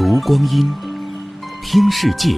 读光阴，听世界。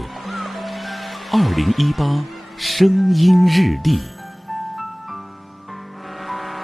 二零一八声音日历，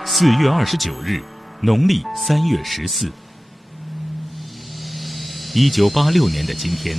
四月二十九日，农历三月十四。一九八六年的今天，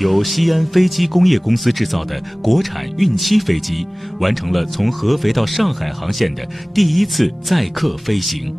由西安飞机工业公司制造的国产运七飞机完成了从合肥到上海航线的第一次载客飞行。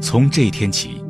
从这天起。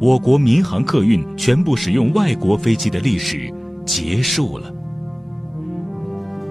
我国民航客运全部使用外国飞机的历史结束了。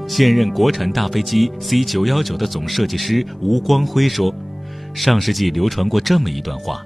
现任国产大飞机 C 九幺九的总设计师吴光辉说：“上世纪流传过这么一段话：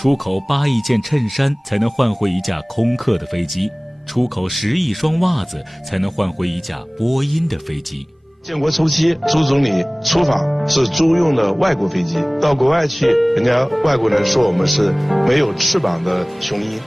出口八亿件衬衫才能换回一架空客的飞机，出口十亿双袜子才能换回一架波音的飞机。”建国初期，朱总理出访是租用的外国飞机，到国外去，人家外国人说我们是没有翅膀的雄鹰。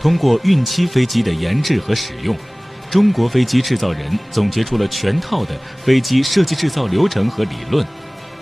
通过运七飞机的研制和使用，中国飞机制造人总结出了全套的飞机设计制造流程和理论，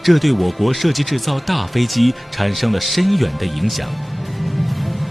这对我国设计制造大飞机产生了深远的影响。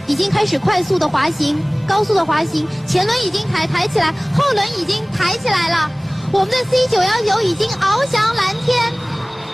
已经开始快速的滑行，高速的滑行，前轮已经抬抬起来，后轮已经抬起来了。我们的 C 九幺九已经翱翔蓝天。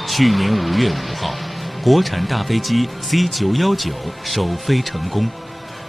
去年五月五号，国产大飞机 C 九幺九首飞成功，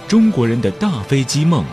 中国人的大飞机梦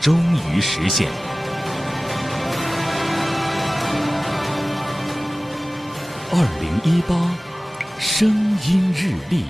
终于实现。二零一八声音日历，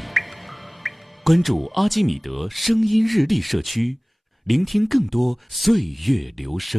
关注阿基米德声音日历社区，聆听更多岁月流声。